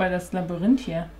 voll das Labyrinth hier.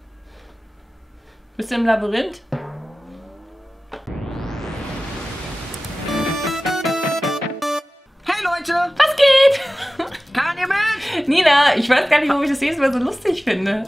Bist du im Labyrinth? Hey Leute, Was geht? kann ihr mit? Nina, ich weiß gar nicht, warum ich das jedes Mal so lustig finde.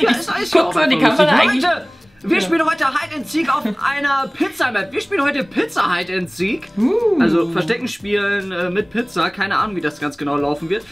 Ja, ist alles guck so die Kamera eigentlich. Leute, wir Ja. spielen heute Hide and Seek auf einer Pizza-Map. Wir spielen heute Pizza Hide and Seek. Uh. Also Verstecken spielen äh, mit Pizza. Keine Ahnung, wie das ganz genau laufen wird.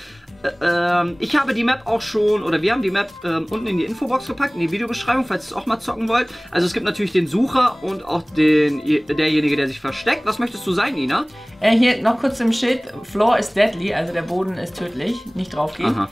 Äh, ähm, ich habe die Map auch schon, oder wir haben die Map ähm, unten in die Infobox gepackt, in die Videobeschreibung, falls ihr es auch mal zocken wollt. Also es gibt natürlich den Sucher und auch den, derjenige, der sich versteckt. Was möchtest du sein, Nina? Äh, hier noch kurz im Schild. Floor is deadly, also der Boden ist tödlich. Nicht draufgehen. Aha. Aha.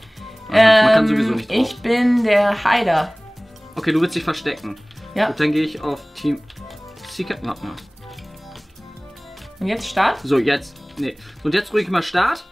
Man kann Ähm, sowieso nicht drauf. Ich bin der Heider. Okay, du willst dich verstecken. Ja. Gut, dann gehe ich auf Team Secret. Warte mal. Und jetzt Start? So, jetzt. Nee. Und jetzt ruhig mal Start.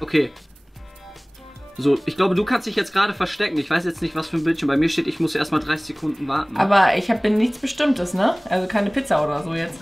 Okay. So, ich glaube, du kannst dich jetzt gerade verstecken. Ich weiß jetzt nicht, was für ein Bildschirm. Bei mir steht, ich muss erstmal 30 Sekunden warten. Aber ich habe nichts Bestimmtes, ne? Also keine Pizza oder so jetzt.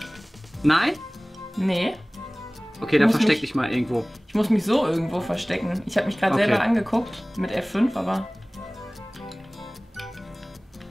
Nein? Nee. Okay, dann Muss versteck mich- dich mal irgendwo. Ich muss mich so irgendwo verstecken. Ich habe mich gerade Okay. selber angeguckt mit F5, aber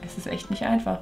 es ist echt nicht einfach.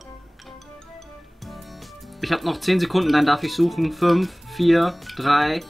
Ich habe noch 10 Sekunden, dann darf ich suchen. 5, 4, 3,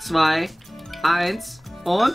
2, 1 und.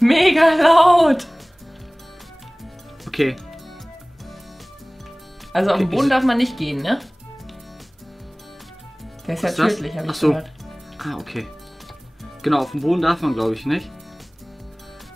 Mega laut! Okay. Also auf Okay, den Boden darf man nicht gehen, ne? Der ist ja tödlich, habe ich Ach so. gehört. Ah, okay. Genau, auf dem Boden darf man, glaube ich, nicht.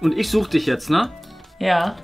Und ich suche dich jetzt, ne? Ja.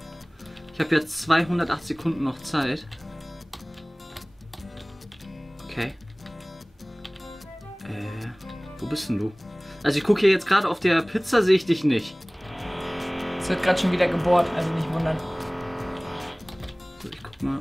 Ich habe jetzt 208 Sekunden noch Zeit. Okay. Äh, wo bist denn du? Also ich gucke hier jetzt gerade auf der Pizza, sehe ich dich nicht. Es wird gerade schon wieder gebohrt, also nicht wundern. So, ich guck mal.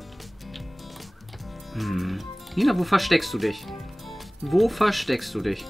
Hm. Nina, wo versteckst du dich? Wo versteckst du dich?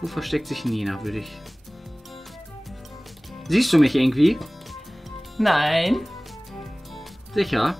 Wo versteckt sich Nina, würde ich. Siehst du mich irgendwie? Nein. Sicher?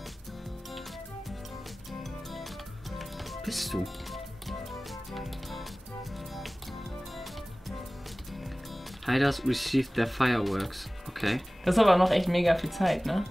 Hiders received their fireworks. Okay. Das ist aber noch echt mega viel Zeit, ne?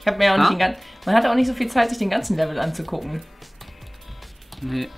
Ich habe mir ja auch nicht Ja? den ganzen. Man hat auch nicht so viel Zeit, sich den ganzen Level anzugucken. Nee.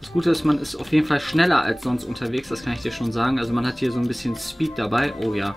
Das Gute ist, man ist auf jeden Fall schneller als sonst unterwegs, das kann ich dir schon sagen. Also man hat hier so ein bisschen Speed dabei. Oh ja.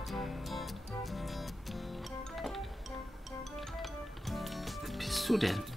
Wo bist du denn?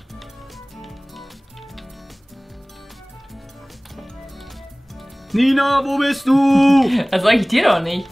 Nina, wo bist du? Das sage ich dir doch nicht.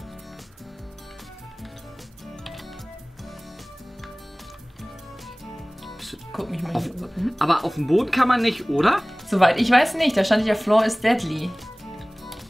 Guck mich mal Auf- um. Aber auf dem Boden kann man nicht, oder? Soweit ich weiß nicht, da stand ja Floor is deadly.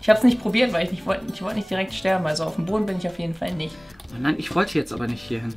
Ich habe es nicht probiert, weil ich nicht wollte ich wollte nicht direkt sterben. Also auf dem Boden bin ich auf jeden Fall nicht. Oh nein, ich wollte jetzt aber nicht hier hin.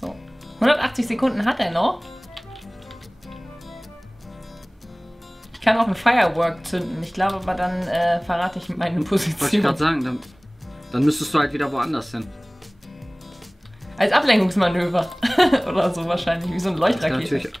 So. 180 Sekunden hat er noch. Kann auch ein Firework zünden. Ich glaube aber dann äh, verrate ich meine Wollte ich Position. gerade sagen, dann, dann müsstest du halt wieder woanders hin. Als Ablenkungsmanöver. Oder so wahrscheinlich, wie so Kann Leuchtrakete. natürlich,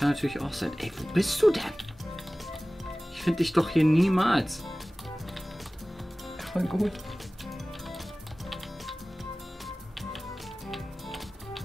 kann natürlich auch sein. Ey, wo bist du denn? Ich finde dich doch hier niemals. Voll gut.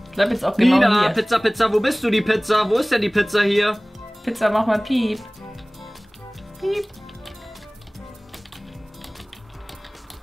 Ich bleib jetzt auch genau Nina, hier. Pizza, Pizza, wo bist du die Pizza? Wo ist denn die Pizza hier? Pizza, mach mal Piep.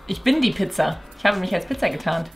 Ich bin die Pizza. Ich habe mich als Pizza getarnt.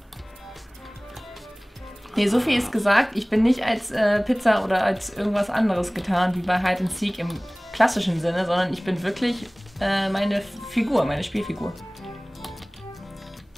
Nee, so viel ist gesagt. Ich bin nicht als äh, Pizza oder als irgendwas anderes getarnt, wie bei Hide and Seek im klassischen Sinne, sondern ich bin wirklich äh, meine Figur, meine Spielfigur.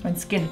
Mein Skin.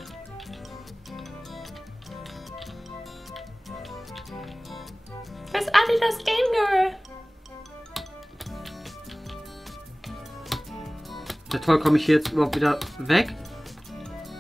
Ja toll, komme ich hier jetzt überhaupt wieder weg?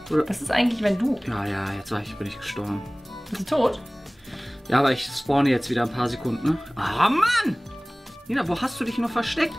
Was ist eigentlich, wenn du. Ja, ja, jetzt war ich, bin ich gestorben. Bist du tot? Ja, aber ich spawne jetzt wieder ein paar Sekunden, ne? Ah, Mann! Nina, wo hast du dich nur versteckt?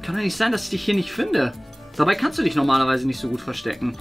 Kann doch nicht sein, dass ich dich hier nicht finde. Dabei kannst du dich normalerweise nicht so gut verstecken.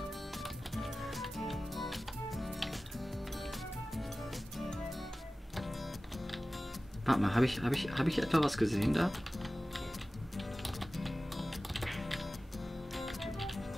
Warte mal, habe ich, hab ich, hab ich etwa was gesehen da?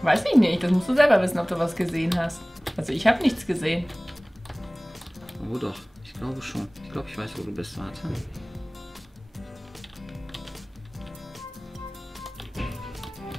Weiß ich nicht, das musst du selber wissen, ob du was gesehen hast. Also ich habe nichts gesehen. Oh doch, ich glaube schon. Ich glaube, ich weiß, wo du bist. Warte.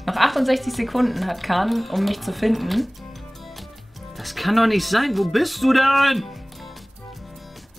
Noch 68 Sekunden hat Kahn, um mich zu finden. Das kann doch nicht sein. Wo bist du denn?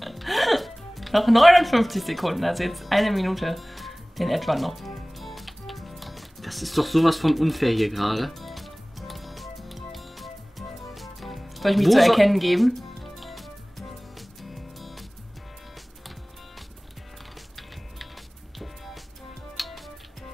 Noch 59 Sekunden, also jetzt eine Minute in etwa noch. Das ist doch sowas von unfair hier gerade. Soll ich mich Wo zu erkennen geben?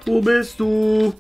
Wo bist du?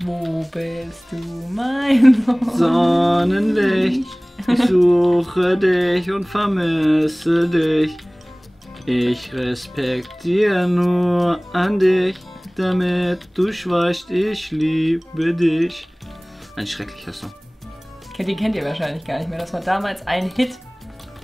Wo bist du, mein? Sonnenlicht. Ich suche dich und vermisse dich. Ich respektiere nur an dich, damit du schweigst, ich liebe dich. Ein schrecklicher Song. Kennt- Den kennt ihr wahrscheinlich gar nicht mehr. Das war damals ein Hit.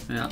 Ja.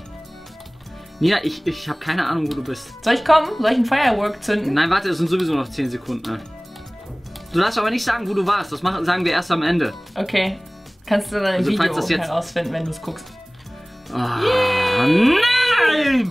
Nina, ich, ich habe keine Ahnung, wo du bist. Soll ich kommen? Soll ich ein Firework zünden? Nein, warte, es sind sowieso noch 10 Sekunden. ne? Du darfst aber nicht sagen, wo du warst. Das machen, sagen wir erst am Ende. Okay. Kannst du dann im Also, Video das jetzt- herausfinden, wenn du es guckst. Ah, nein!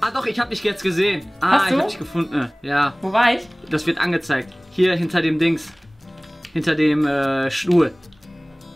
Ah doch, ich habe dich jetzt gesehen. Ah, Hast ich habe dich gefunden. Ja, Wo war ich? das wird angezeigt. Hier hinter dem Dings. Hinter dem äh, Stuhl.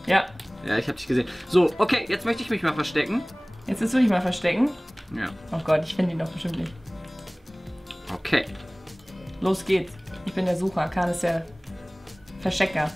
Ja. Ja, ich habe dich gesehen. So, okay, jetzt möchte ich mich mal verstecken. Jetzt willst du dich mal verstecken. Ja, Oh Gott, ich finde ihn doch bestimmt nicht. okay. Los geht's. Ich bin der Sucher. Kahn ist der Verchecker.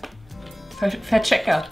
Ver Verchecker.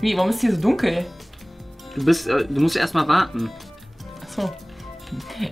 Wie, warum ist hier so dunkel? Du bist, äh, du musst erstmal warten. Achso.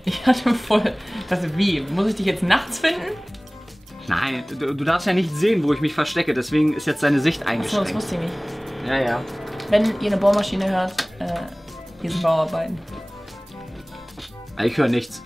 Ich hatte voll. Das wie? Muss ich dich jetzt nachts finden? Nein, du, du darfst ja nicht sehen, wo ich mich verstecke. Deswegen ist jetzt deine Sicht Achso, das eingeschränkt. wusste ich nicht. Ja, ja. Wenn ihr eine Bohrmaschine hört, äh, hier sind Bauarbeiten. Ah, Ich höre nichts.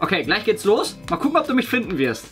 Okay, gleich geht's los. Mal gucken, ob du mich finden wirst.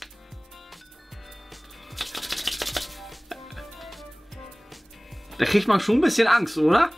Da kriegt man schon ein bisschen Angst, oder?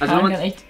Also Kahn wenn man, echt.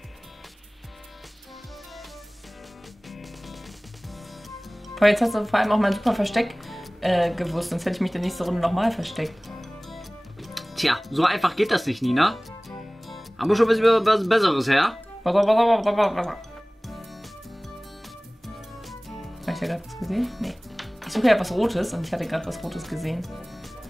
Boah, jetzt hast du vor allem auch mein super Versteck äh, gewusst, sonst hätte ich mich der nächste Runde nochmal versteckt. Tja, so einfach geht das nicht, Nina. Haben wir schon was, was Besseres her? Habe ich da gerade was gesehen? Nee. Ich suche ja was Rotes und ich hatte gerade was Rotes gesehen.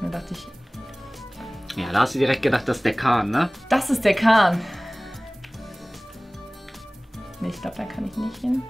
Und dann dachte ich, Ja, da hast du direkt gedacht, das ist der Kahn, ne? das ist der Kahn. Nee, ich glaube, da kann ich nicht hin.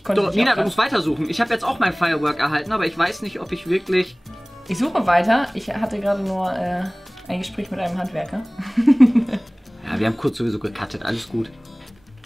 Ich konnte So, dich Nina, du musst weitersuchen. Ich habe jetzt auch mein Firework erhalten, aber ich weiß nicht, ob ich wirklich... Ich suche weiter. Ich hatte gerade nur äh, ein Gespräch mit einem Handwerker. Ja, wir haben kurz sowieso gecuttet, alles gut.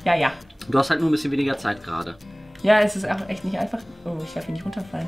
Ja, ja. Du hast halt nur ein bisschen weniger Zeit gerade. Ja, es ist auch echt nicht einfach. Oh, ich darf hier nicht runterfallen.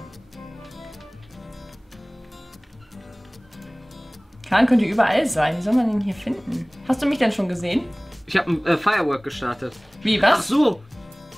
Kahn könnte überall sein. Wie soll man ihn hier finden? Hast du mich denn schon gesehen? Ich habe ein äh, Firework gestartet. Wie, Ach was? so.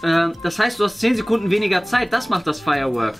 Äh, das heißt, du hast 10 Sekunden weniger Zeit. Das macht das Firework.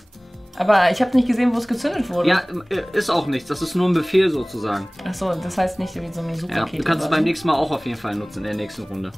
Aber ich habe nicht gesehen, wo es gezündet wurde. Ja, äh, ist auch nichts. Das ist nur ein Befehl sozusagen. Achso, das heißt nicht wie so eine Ja, Superkette. du kannst es beim nächsten Mal auch auf jeden Fall nutzen, in der nächsten Runde.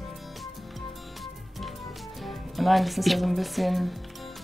Nein, das ist ja so ein bisschen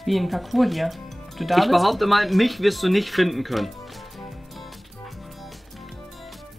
wie ein Parcours hier. Du da Ich behaupte mal, mich wirst du nicht finden können.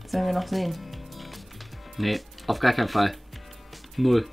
das werden wir noch sehen. Nee, auf gar keinen Fall. Null.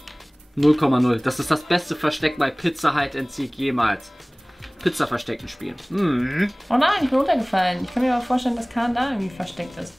0,0. Das ist das beste Versteck bei Pizza Hide and Seek jemals. Pizza verstecken spielen. Hm. Oh nein, ich bin runtergefallen. Ich kann mir aber vorstellen, dass Kahn da irgendwie versteckt ist.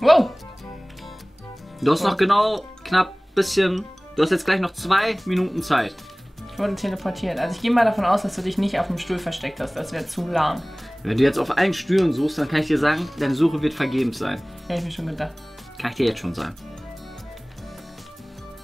Wow, Du hast noch genau knapp bisschen. Du hast jetzt gleich noch zwei Minuten Zeit. ich wurde teleportiert. Also ich gehe mal davon aus, dass du dich nicht auf dem Stuhl versteckt hast. Das wäre zu lahm. Wenn du jetzt auf allen Stühlen suchst, dann kann ich dir sagen, deine Suche wird vergebens sein. Hätte ich mir schon gedacht. Kann ich dir jetzt schon sagen.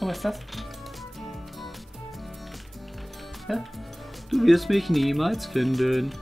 Oh, was ist das? Ja? Du wirst mich niemals finden.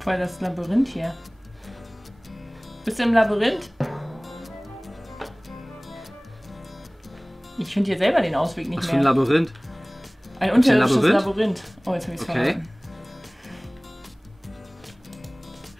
Voll das Labyrinth hier. Bist du im Labyrinth? Ich finde hier selber den Ausweg nicht Was für ein mehr. Labyrinth. Ein unterirdisches Labyrinth? Labyrinth. Oh, jetzt habe ich es Okay.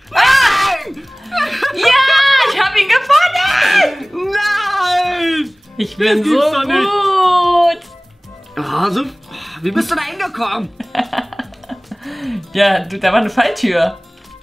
verraten. Ja, ich habe ihn gefunden! Nein! Ich bin so gut! Ah, so, wie bist du da hingekommen? Ja, du, da war eine Falltür.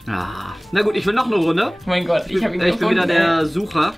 Ah, na gut, ich will noch eine Runde. Oh mein Gott, ich habe ihn ich bin gefunden. wieder der Sucher.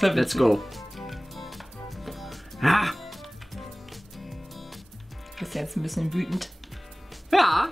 Let's go. Jetzt ein bisschen wütend. ja.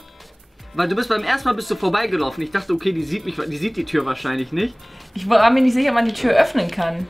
Weil du bist beim ersten Mal bist du vorbeigelaufen. Ich dachte, okay, die sieht mich, die sieht die Tür wahrscheinlich nicht. Ich war mir nicht sicher, ob man die Tür öffnen kann.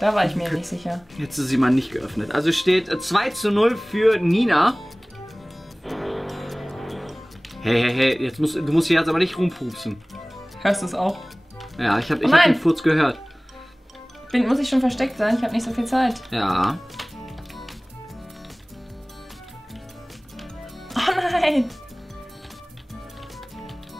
Da war ich mir nicht sicher. Jetzt ist sie mal nicht geöffnet. Also steht äh, 2 zu 0 für Nina. Hey, hey, hey, jetzt musst, du musst hier jetzt aber nicht rumpupsen. Hörst du es auch? Ja, ich habe Oh ich hab den Furz gehört. Bin, muss ich schon versteckt sein? Ich habe nicht so viel Zeit. Ja. Nein!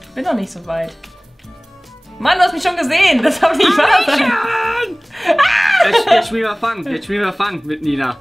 Ich bin noch nicht so weit. Mann, du hast mich schon gesehen! Das habe ich wahr sein. Jetzt, jetzt spielen wir Fang. Jetzt spielen wir Fang mit Nina.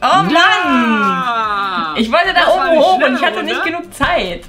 Oh Mann! Ah! Ich wollte da oben hoch und ich hatte Runde. nicht genug Zeit.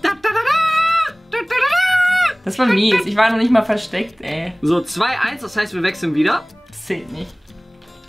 Da, da, da, da, da, da, da. Das war mies. Ich war noch nicht mal versteckt, ey. So, 2-1, das heißt, wir wechseln wieder. Das zählt nicht.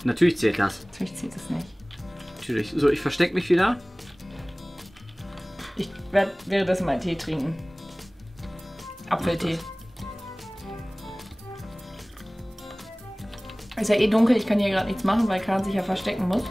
Natürlich zählt das. Natürlich zählt es nicht. Natürlich. So, ich verstecke mich wieder. Ich werd, werde das mal Tee trinken. Apfeltee. Ist ja eh dunkel, ich kann hier gerade nichts machen, weil Kahn sich ja verstecken muss.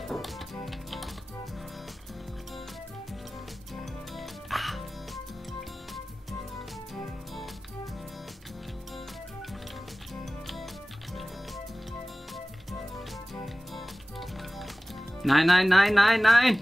Nein, nein, nein, nein, nein.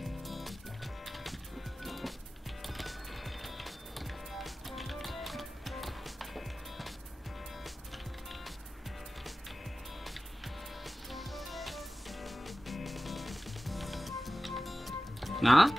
Na?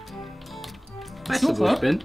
Weißt du, wo ich bin?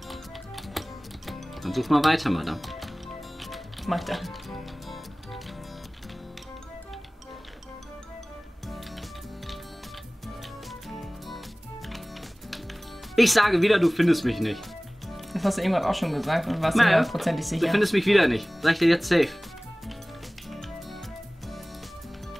Dann such mal weiter, Madame. Was macht Ich sage wieder, du findest mich nicht. Das hast du eben gerade auch schon gesagt und warst Naja. hundertprozentig Du sicher. findest mich wieder nicht. Sag ich dir jetzt safe.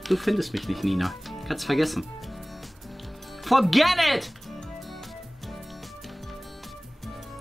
Du findest mich nicht, Nina. Kannst vergessen. Forget it!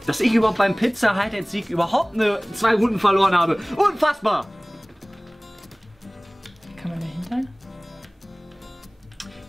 Dass ich überhaupt beim Pizza and Sieg überhaupt eine zwei Runden verloren habe. Unfassbar!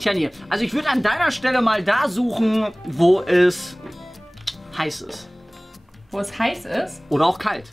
Tja, nee. Also ich würde an deiner Stelle mal da suchen, wo es heiß ist. Wo es heiß ist? Oder auch kalt.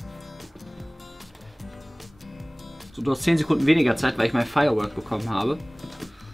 So, du hast 10 Sekunden weniger Zeit, weil ich mein Firework bekommen habe.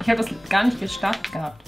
Ich habe das gar nicht gestartet gehabt.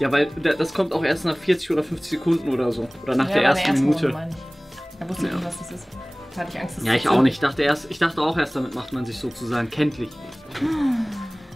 Ja, weil da- das kommt auch erst nach 40 oder 50 Sekunden oder so. Oder nach Ja, der ersten Minute. Runde meine ich. Da wusste ich Ja. nicht, was das ist. Da hatte ich Angst, dass Ja, ich zu- auch nicht. Ich dachte, erst, ich dachte auch erst, damit macht man sich sozusagen kenntlich.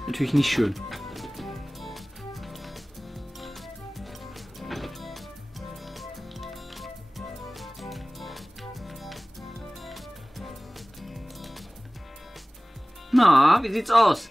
Natürlich nicht schön. Wie sieht's aus?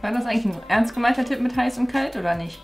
War das eigentlich ein ernst gemeinter Tipp mit heiß und kalt oder nicht?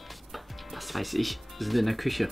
Was weiß ich? Wir sind in der Küche.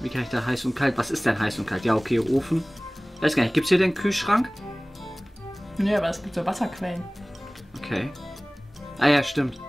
Wie kann ich da heiß und kalt? Was ist denn heiß und kalt? Ja, okay, Ofen. Weiß gar nicht, gibt's hier den Kühlschrank? Nö, aber es gibt so Wasserquellen. Okay. Ah ja, stimmt.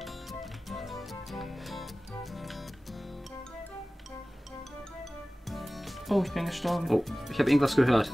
Oh, ich bin gestorben. Oh, ich habe irgendwas gehört.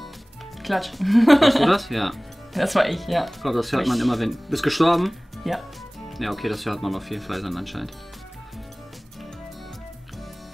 Klatsch. Hörst du das? Ja. Das war ich, ja. Ich glaube, das hört man immer, wenn. Bist gestorben? Ja. Ja, okay, das hört man auf jeden Fall dann anscheinend.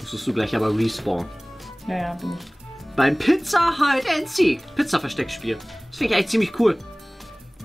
Musstest du gleich aber respawn. Ja, ja, bin ich. Beim Pizza Hide and Seek. Pizza-Versteckspiel. Das finde ich eigentlich ziemlich cool.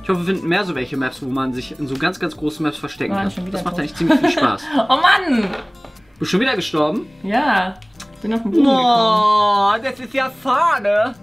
Ich hoffe, wir finden mehr so welche Maps, wo man sich in so ganz, ganz großen Maps verstecken Nein, kann. schon wieder Das macht tot. eigentlich ziemlich viel Spaß. Oh Mann! Bist du schon wieder gestorben? Ja. Ich bin auf den Boden gekommen. Oh, das ist ja schade.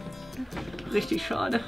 Richtig schade.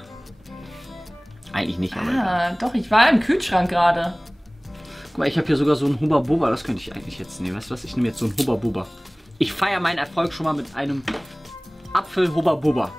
Eigentlich nicht, aber. Ah, doch, ich war im Kühlschrank gerade. Guck mal, ich habe hier sogar so einen Hubba Bubba. Das könnte ich eigentlich jetzt nehmen. Weißt du was? Ich nehme jetzt so einen Hubba Bubba. Ich feiere meinen Erfolg schon mal mit einem Apfel Hubba Bubba.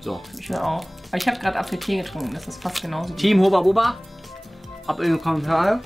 So. Ich will auch. Aber ich habe gerade Apfeltee getrunken, das ist fast genauso. gut. Team Hoba Boba. Ab in den Kommentare.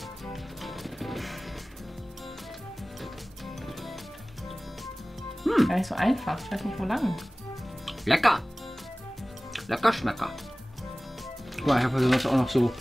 Gar nicht so einfach. Ich weiß nicht, wo lang. Lecker. Lecker Schmecker. Guck mal, ich habe sonst auch noch so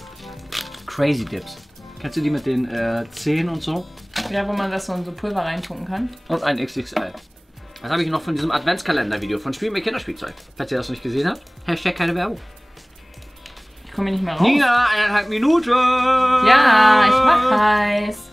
Crazy Dips. Kennst du die mit den äh, Zehen und so? Ja, wo man das so in so Pulver reintunken kann. Und ein XXL. Was habe ich noch von diesem Adventskalender-Video von Spielen mit Kinderspielzeug? Falls ihr das noch nicht gesehen habt, Hashtag keine Werbung. Ich komme hier nicht mehr raus. Nina, eineinhalb Minuten. Ja, ich weiß.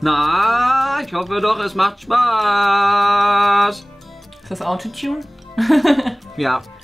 Na, ich hoffe doch, es macht Spaß. Ist das Autotune? Ja.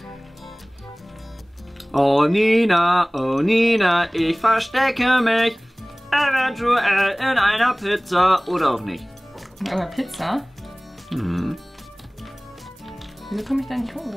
Oh Nina, oh Nina, ich verstecke mich eventuell in einer Pizza oder auch nicht. Aber Pizza? Hm. Wieso komme ich da nicht hoch?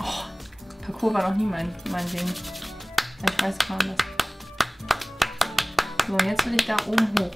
Oh, Parcours war noch nie mein, mein Ding. Ich weiß kaum das. So, jetzt will ich da oben hoch.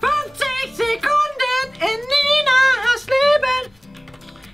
50 Sekunden in Ninas Leben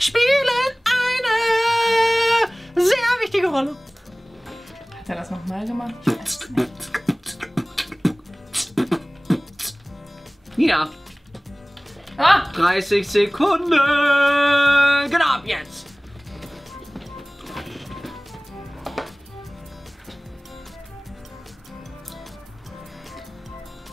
spielen eine sehr wichtige Rolle. Hat er das nochmal gemacht? Nina, Ah! 30 Sekunden. Genau, ab jetzt.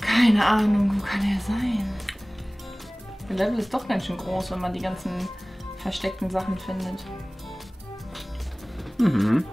Keine Ahnung, wo kann er sein? Der Level ist doch ganz schön groß, wenn man die ganzen versteckten Sachen findet. Mhm.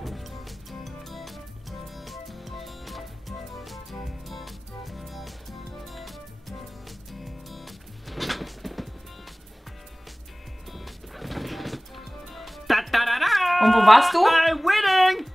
Und wo warst du? I'm winning!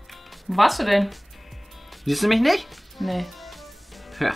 Wo warst du denn? Siehst du mich nicht? Nee. Ja.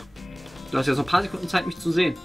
Du hast ja so ein paar Sekunden Zeit, mich zu sehen.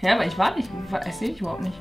Ja, aber ich war nicht. Ich sehe dich überhaupt nicht.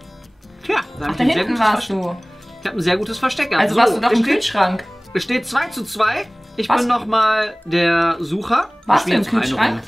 Tja, da, Ach, da hinten warst Versteck. du. Ich habe ein sehr gutes Versteck. Also so, warst du noch im Kühlschrank. Es steht 2 zu 2. Ich Was? bin nochmal der Sucher. Warst du im Kühlschrank?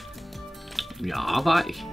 Ja, war ich.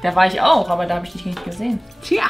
Da war ich auch, aber da habe ich dich nicht gesehen. Tja.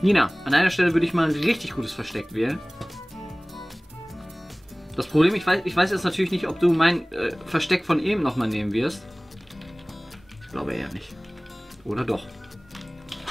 Nina, an einer Stelle würde ich mal ein richtig gutes Versteck wählen. Das Problem, ich weiß, ich weiß jetzt natürlich nicht, ob du mein äh, Versteck von eben nochmal nehmen wirst. Ich glaube eher nicht. Oder doch.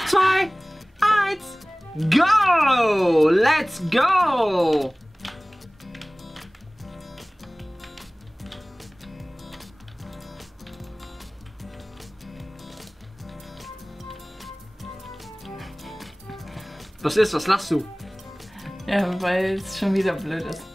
Zwei, eins, go! Let's go! Was ist? Was lachst du? Ja, weil es schon wieder blöd ist.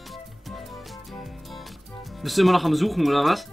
Bist du immer noch am Suchen oder was?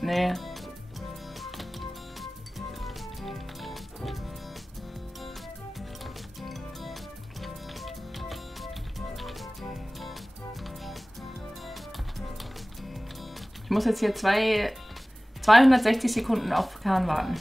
Nee. Ich muss jetzt hier zwei, 260 Sekunden auf Kahn warten.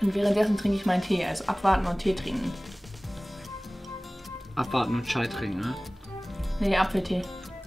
Und währenddessen trinke ich meinen Tee, also abwarten und Tee trinken. Abwarten und Chai trinken, ne? Nee, Apfeltee.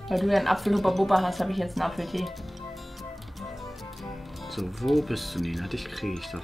Weil du ja einen Apfelhubba-Bubba hast, habe ich jetzt einen Apfeltee. So, wo bist du, Nina? Dich kriege ich doch.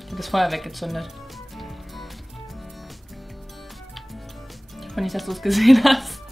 Ich habe das Feuer weggezündet. Nicht, dass du es gesehen hast.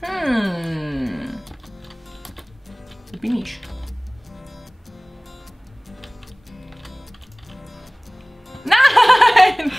Hm. Wo bin ich? Nein!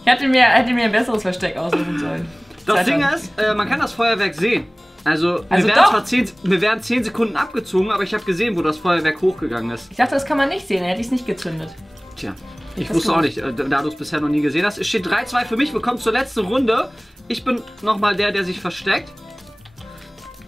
Ich hätte mir, hätte mir ein besseres Versteck aussuchen sollen. Das Ding ist, äh, man kann das Feuerwerk sehen. Also, Also mir, werden doch. zwar 10, mir werden 10 Sekunden abgezogen, aber ich habe gesehen, wo das Feuerwerk hochgegangen ist. Ich dachte, das kann man nicht sehen, dann hätte ich es nicht gezündet. Tja, ich das wusste auch nicht, äh, da du es bisher noch nie gesehen hast. Es steht 3-2 für mich, wir kommen zur letzten Runde. Ich bin nochmal der, der sich versteckt.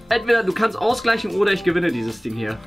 entweder du kannst ausgleichen oder ich gewinne dieses Ding hier.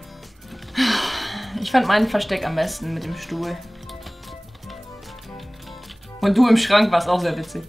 Ich fand meinen Versteck am besten mit dem Stuhl. Und du im Schrank warst auch sehr witzig.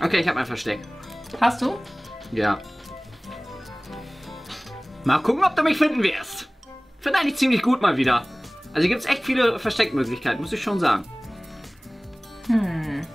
Okay, ich habe mein Versteck. Hast du? Ja. Mal gucken, ob du mich finden wirst. Finde eigentlich ziemlich gut mal wieder. Also hier gibt es echt viele Versteckmöglichkeiten, muss ich schon sagen. Hm.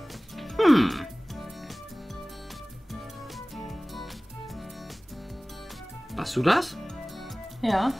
Hm. Warst du das? Ja.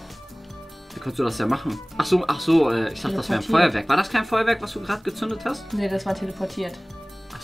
Wie kannst du das ja machen? Ach so, ach so, äh, ich dachte, das wäre ein. Feuerwerk. War das kein Feuerwerk, was du gerade gezündet hast? Nee, das war teleportiert.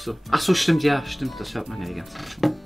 Ach so. Ach so, stimmt, ja, stimmt. Das hört man ja die ganze Zeit schon.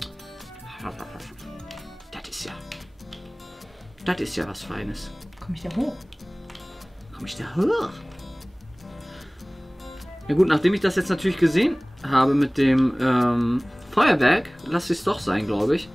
Das ist ja. Das ist ja was Feines. Komm ich da hoch? Komm ich da hoch? Ja gut, nachdem ich das jetzt natürlich gesehen habe mit dem ähm, Feuerwerk, lasse ich es doch sein, glaube ich.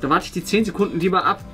Da warte ich die 10 Sekunden lieber ab.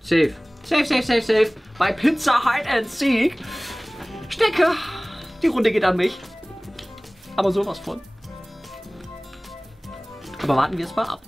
Safe. Safe, safe, safe, safe. Bei Pizza Hide and Seek. Stecke. Die Runde geht an mich. Aber sowas von. Aber warten wir es mal ab.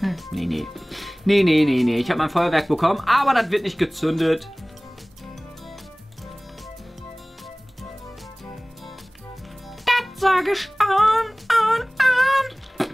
Hm. Nee, nee. Nee, nee, nee, nee. Ich habe mein Feuerwerk bekommen, aber das wird nicht gezündet. Das sage ich an, an, an.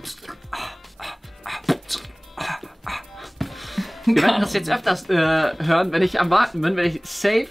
Wir werden das jetzt öfters äh, hören, wenn ich am Warten bin, wenn ich safe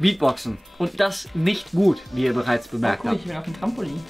Beatboxen. Und das nicht gut, wie ihr bereits Oh, bemerkt cool, habt. ich bin auf dem Trampolin.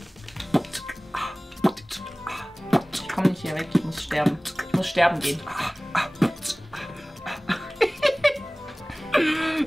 Ich komme nicht hier weg, ich muss sterben. Ich muss sterben gehen.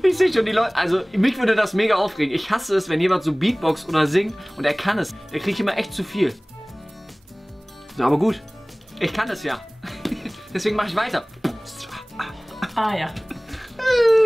Ich sehe schon die Leute, also mich würde das mega aufregen. Ich hasse es, wenn jemand so Beatbox oder singt und er kann es. Der kriegt immer echt zu viel. So, aber gut. Ich kann es ja. Deswegen mache ich weiter. Ah ja.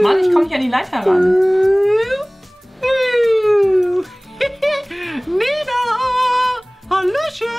Mann, ich komme nicht an die Leiter ran.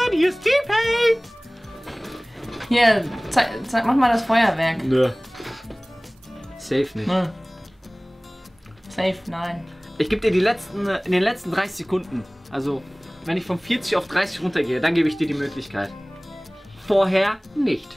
Hallöchen, hier ist T-Pain! Hier, zeig, zeig, mach mal das Feuerwerk. Nö. Safe nicht. Hm. Safe, nein. Ich gebe dir die letzten, in den letzten 30 Sekunden. Also, wenn ich von 40 auf 30 runtergehe, dann gebe ich dir die Möglichkeit. Vorher nicht.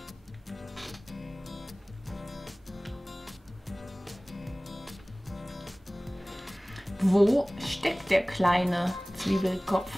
Wo steckt der kleine Zwiebelkopf?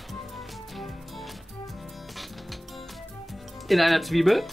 In einer Zwiebel.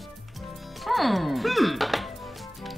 Hm.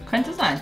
Könnte sein.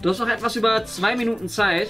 Du hast noch etwas über zwei Minuten Zeit.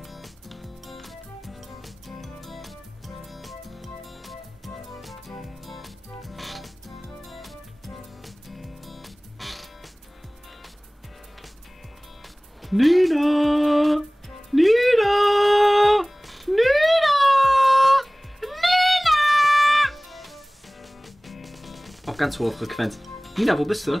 Hoher Frequenz. Nina, wo bist du?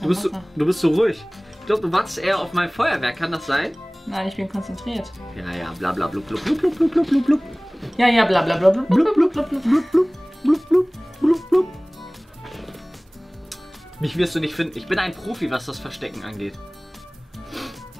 Du bist, so, du bist so ruhig. Ich glaube, du wartest eher auf mein Feuerwerk, kann das sein? Nein, ich bin konzentriert. Ja, ja, bla bla blub blub blub blub blub blub blub blub Ja, ja, bla bla bla bla bla bla bla. blub blub blub blub blub blub. Mich wirst du nicht finden. Ich bin ein Profi, was das Verstecken angeht.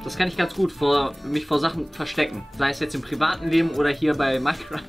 Das kann ich ganz gut, vor, mich vor Sachen verstecken. Sei es jetzt im privaten Leben oder hier bei Minecraft.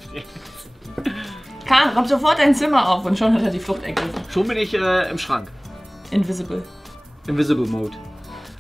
Karl, räum sofort dein Zimmer auf und schon hat er die Flucht ergriffen. Schon bin ich äh, im Schrank. Invisible. Invisible Mode.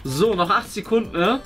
So, noch 8 Sekunden, ne?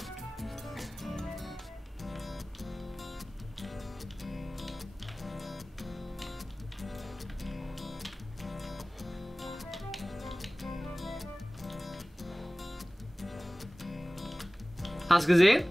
Hast gesehen?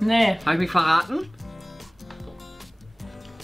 Nee, Habe ich mich verraten?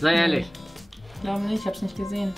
Sei ehrlich. Ich glaube nicht, ich hab's nicht gesehen.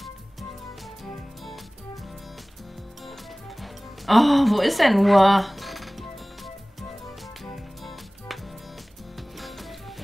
Oh, wo ist er nur?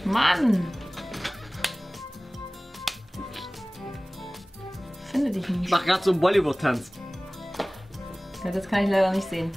Mann! Ich finde dich Ich nicht. mach gerade so einen Bollywood-Tanz. Ja, das kann ich leider nicht sehen.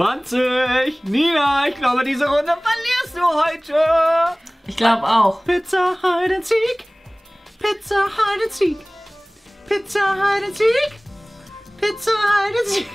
20. Nina, ich glaube, diese Runde verlierst du heute. Ich glaube auch. Pizza, Hide and Seek. Pizza, Hide and Seek. Pizza, Hide and Seek. Pizza, Hide and Seek.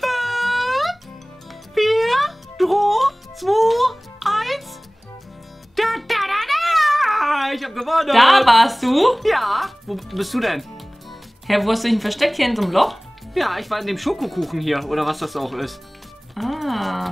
Fünf, vier, drei, zwei, eins. Da, da, da, da. Ich hab gewonnen. Da warst du? Ja. Wo bist du denn? Hä, wo hast du dich versteckt? Hier in so einem Loch? Ja, ich war in dem Schokokuchen hier. Oder was das auch ist. Ah.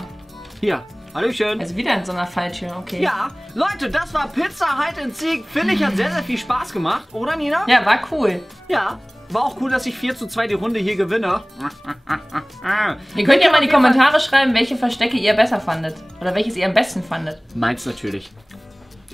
Hier. Hallöchen. Also wieder in so einer Falltür, okay. Ja, Leute, das war Pizza Hide and Seek. Finde ich, hat sehr, sehr viel Spaß gemacht. Oder, Nina? Ja, war cool. Ja. War auch cool, dass ich 4 zu 2 die Runde hier gewinne. Ihr könnt ja mal in die Kommentare schreiben, welche Verstecke ihr besser fandet. Oder welches ihr am besten fandet. Meins natürlich.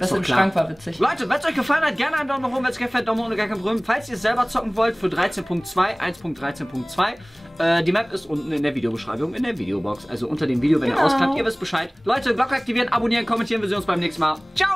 Das im. Schrank war witzig. Leute, wenn es euch gefallen hat, gerne einen Daumen nach oben, wenn es gefällt, Daumen hoch, gar kein Problem. Falls ihr es selber zocken wollt für 13.2, 1.13.2, äh, die Map ist unten in der Videobeschreibung, in der Videobox. Also unter dem Video, wenn ihr Genau. ausklappt, ihr wisst Bescheid. Leute, Glocke aktivieren, abonnieren, kommentieren, wir sehen uns beim nächsten Mal. Ciao!